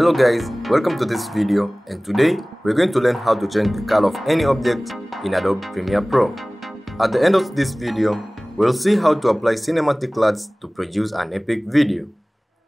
Hello guys, welcome to this video and today we're going to learn how to change the color of any object in Adobe Premiere Pro. At the end of this video, we'll see how to apply cinematic LUTs to produce an epic video.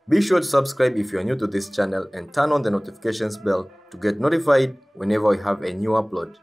Be sure to subscribe if you are new to this channel and turn on the notifications bell to get notified whenever we have a new upload.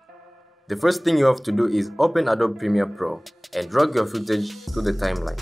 The first thing you have to do is open Adobe Premiere Pro and drag your footage to the timeline.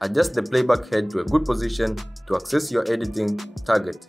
Adjust the playback head to a good position to access your editing target.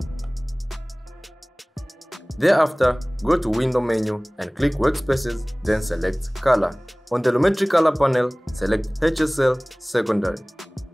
Thereafter, go to Window menu and click Workspaces, then select Color. On the Lumetri Color panel, select HSL Secondary.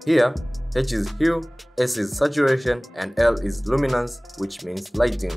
Here, H is Hue, S is Saturation, and L is Luminance, which means lighting.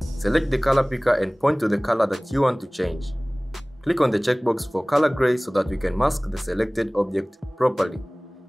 Select the color picker and point to the color that you want to change. Click on the checkbox for color gray so that we can mask the selected object properly.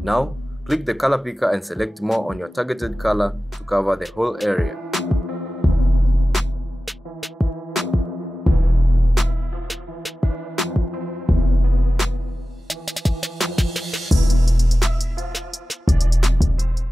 Now, click the color picker and select more on your targeted color to cover the whole area.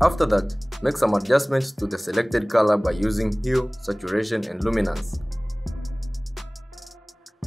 After that, make some adjustments to the selected color by using hue, saturation and luminance.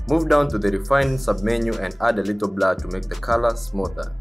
Move down to the refine submenu and add a little blur to make the color smoother.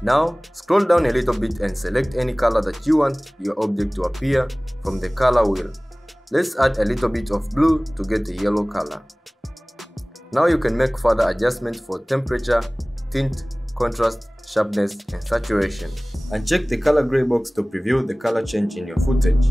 Now, scroll down a little bit and select any color that you want your object to appear from the color wheel. Let's add a little bit of blue to get a yellow color. Now you can make further adjustments for temperature, tint, contrast, sharpness, and saturation. And check the color gray box to preview the color change in your footage.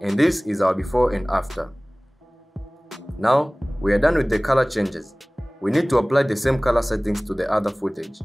And this is our before and after. Now, we are done with the color changes. We need to apply the same color settings to the other footage.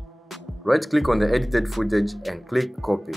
Right click on the edited footage and click copy.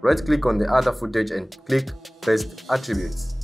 Right click on the other footage and click paste attributes.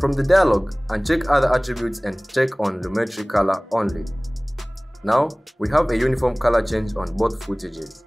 From the dialog, uncheck other attributes and check on Lumetri color only. Now, we have a uniform color change on both footages.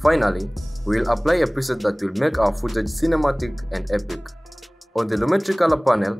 Finally, we will apply a preset that will make our footage cinematic and epic. On the Lumetri color panel,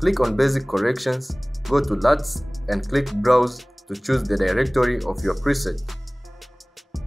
click on basic corrections, go to LUTs and click browse to choose the directory of your preset.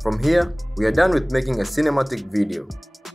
From here, we are done with making a cinematic video.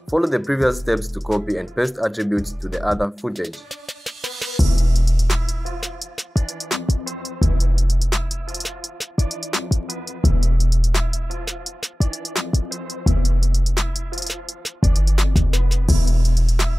Follow the previous steps to copy and paste attributes to the other footage.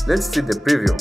Let's see the preview.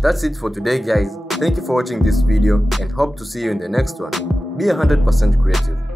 That's it for today guys. Thank you for watching this video and hope to see you in the next one. Be 100% creative.